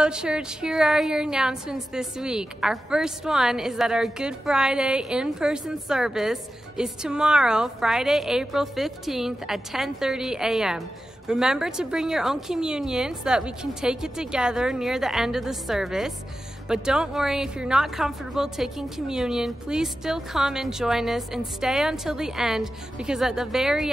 Hello, church. Here are your announcements this week. Our first one is that our Good Friday in person service is tomorrow, Friday, April 15th at 10:30 a.m. Remember to bring your own communion so that we can take it together near the end of the service. But don't worry if you're not comfortable taking communion, please still come and join us and stay until the end because at the very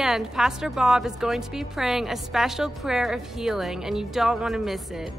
end, Pastor Bob is going to be praying a special prayer of healing and you don't want to miss it.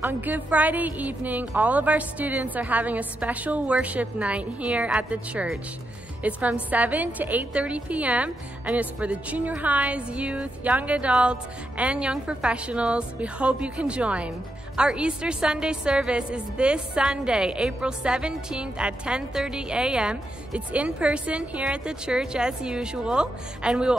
On Good Friday evening, all of our students are having a special worship night here at the church. It's from 7 to 8.30 p.m. and it's for the junior highs, youth, young adults, and young professionals. We hope you can join. Our Easter Sunday service is this Sunday, April 17th at 10.30 a.m. It's in person here at the church as usual, and we will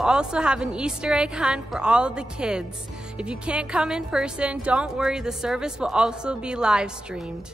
also have an Easter egg hunt for all of the kids. If you can't come in person, don't worry, the service will also be live streamed.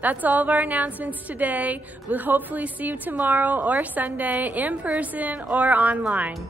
That's all of our announcements today. We'll hopefully see you tomorrow or Sunday in person or online.